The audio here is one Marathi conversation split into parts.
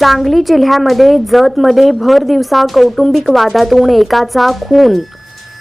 सांगली जिल्ह्यामध्ये जतमध्ये भर दिवसा कौटुंबिक वादातून एकाचा खून.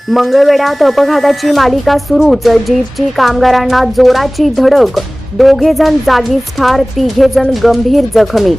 मंगळवेढ्यात अपघाताची मालिका सुरूच. जीपची कामगारांना जोराची धडक. दोघे जण जागीच ठार तिघे जण गंभीर जखमी.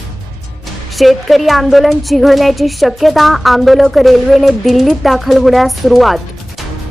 शेतकरी आंदोलन चिघळण्याची शक्यता आंदोलक रेल्वेने दिल्लीत दाखल होण्यास सुरुवात.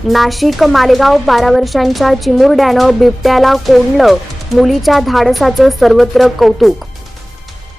नाशिक मालेगाव बारा वर्षांच्या चिमुरड्यानं बिबट्याला कोंडलं. मुलीच्या धाडसाचं सर्वत्र कौतुक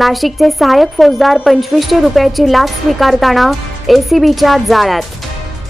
नाशिकचे सहाय्यक फौजदार पंचवीसशे रुपयाची लाच स्वीकारताना एसीबीच्या जाळ्यात.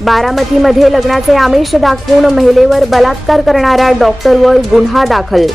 बारामतीमध्ये लग्नाचे आमिष दाखवून महिलेवर बलात्कार करणाऱ्या डॉक्टरवर गुन्हा दाखल.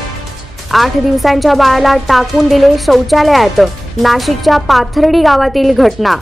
आठ दिवसांच्या बाळाला टाकून दिले शौचालयात नाशिकच्या पाथर्डी गावातील घटना.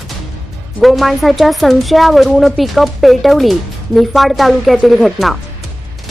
गोमांसाच्या संशयावरून पिकअप पेटवली निफाड तालुक्यातील घटना.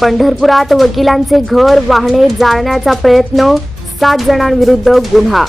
पंढरपुरात वकिलांचे घर वाहने जाळण्याचा प्रयत्न सात जणांविरुद्ध गुन्हा.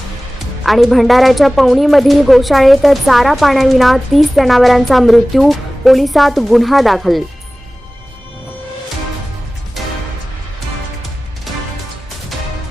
आणि भंडाऱ्याच्या पवणीमधील गोशाळेत चारा पाण्याविना तीस जनावरांचा मृत्यू पोलिसात गुन्हा दाखल